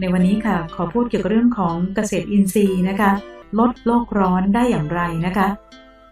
ในวันนี้ค่ะ ขอพูดเกี่ยวกับเรื่องของเกษตรอินทรีย์นะคะ ลดโลกร้อนได้อย่างไรนะคะ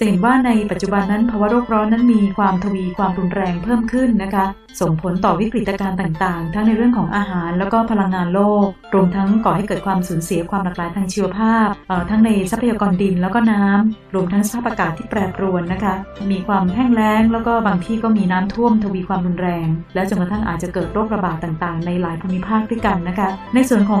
จะเห็นว่าในปัจจุบันนั้นภาวะโลกร้อนนั้นมีความทวีความรุนแรงเพิ่มขึ้นนะคะ ส่งผลต่อวิกฤตการณ์ต่างๆ ทั้งในเรื่องของอาหารแล้วก็พลังงานโลก รวมทั้งก่อให้เกิดความสูญเสียความหลากหลายทางชีวภาพเอ่อทั้งในทรัพยากรดินแล้วก็น้ำรวมทั้งสภาพอากาศที่แปรปรวนนะคะ มีความแห้งแล้ง แล้วก็บางที่ก็มีน้ำท่วมทวีความรุนแรง และจนกระทั่งอาจจะเกิดโรคระบาดต่างๆ ในหลายภูมิภาคด้วยกันนะคะ ในส่วนของ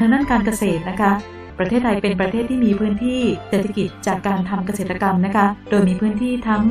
ทางด้านการเกษตรนะคะ ประเทศไทยเป็นประเทศที่มีพื้นที่เศรษฐกิจจากการทำเกษตรกรรมนะคะ โดยมีพื้นที่ทั้ง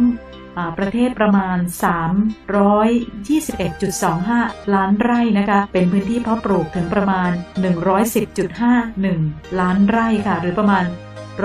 ประเทศประมาณ 321.25 ล้านไร่นะคะ เป็นพื้นที่เพาะปลูกถึงประมาณ 110.51 ล้านไร่ค่ะ หรือประมาณ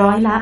ร้อยละ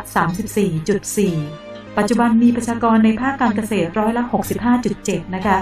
34.4 ปัจจุบันมีประชากรในภาคการเกษตรร้อยละ 65.7 นะคะ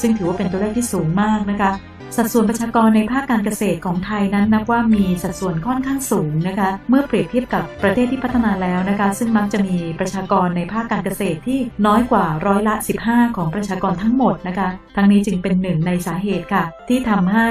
ซึ่งถือว่าเป็นตัวเลขที่สูงมากนะคะ สัดส่วนประชากรในภาคการเกษตรของไทยนั้นนับว่ามีสัดส่วนค่อนข้างสูงนะคะ เมื่อเปรียบเทียบกับประเทศที่พัฒนาแล้วนะคะ ซึ่งมักจะมีประชากรในภาคการเกษตรที่น้อยกว่าร้อยละ 15 ของประชากรทั้งหมดนะคะ ทั้งนี้จึงเป็นหนึ่งในสาเหตุค่ะ ที่ทำให้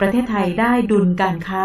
ประเทศไทยได้ดุลการค้า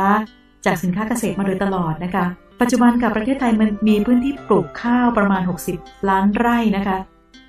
จากสินค้าเกษตรมาโดยตลอดนะคะ ปัจจุบันกับประเทศไทยมันมีพื้นที่ปลูกข้าวประมาณ 60 ล้านไร่นะคะ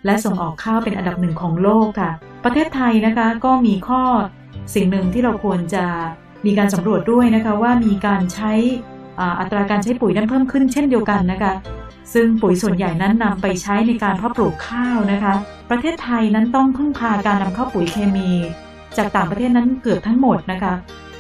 และส่งออกข้าวเป็นอันดับหนึ่งของโลกค่ะ ประเทศไทยนะคะก็มีข้อสิ่งหนึ่งที่เราควรจะมีการสำรวจด้วยนะคะว่ามีการใช้อัตราการใช้ปุ๋ยนั้นเพิ่มขึ้นเช่นเดียวกันนะคะซึ่งปุ๋ยส่วนใหญ่นั้นนำไปใช้ในการเพาะปลูกข้าวนะคะ ประเทศไทยนั้นต้องพึ่งพาการนำเข้าปุ๋ยเคมี จากต่างประเทศนั้นเกือบทั้งหมดนะคะ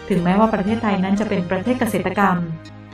ถึงแม้ว่าประเทศไทยนั้นจะเป็นประเทศเกษตรกรรม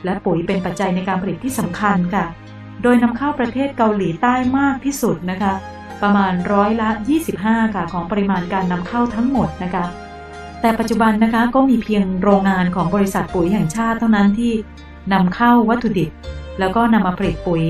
และปุ๋ยเป็นปัจจัยในการผลิตที่สำคัญค่ะ โดยนำเข้าประเทศเกาหลีใต้มากที่สุดนะคะ ประมาณร้อยละ 25 ค่ะของปริมาณการนำเข้าทั้งหมดนะคะ แต่ปัจจุบันนะคะก็มีเพียงโรงงานของบริษัทปุ๋ยแห่งชาติเท่านั้นที่นำเข้าวัตถุดิบ แล้วก็นำมาผลิตปุ๋ย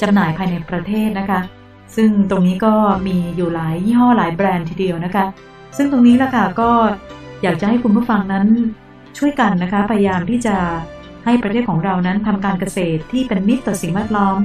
จำหน่ายภายในประเทศนะคะ ซึ่งตรงนี้ก็มีอยู่หลายยี่ห้อหลายแบรนด์ทีเดียวนะคะ ซึ่งตรงนี้ละค่ะก็อยากจะให้คุณผู้ฟังนั้นช่วยกันนะคะพยายามที่จะ ให้ประเทศของเรานั้นทำการเกษตรที่เป็นมิตรต่อสิ่งแวดล้อม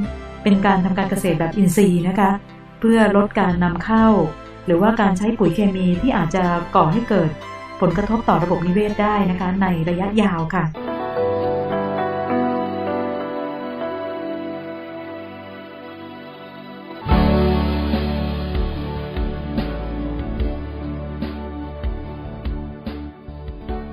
เป็นการทำการเกษตรแบบอินทรีย์นะคะ เพื่อลดการนำเข้า หรือว่าการใช้ปุ๋ยเคมีที่อาจจะก่อให้เกิดผลกระทบต่อระบบนิเวศได้นะคะ ในระยะยาวค่ะ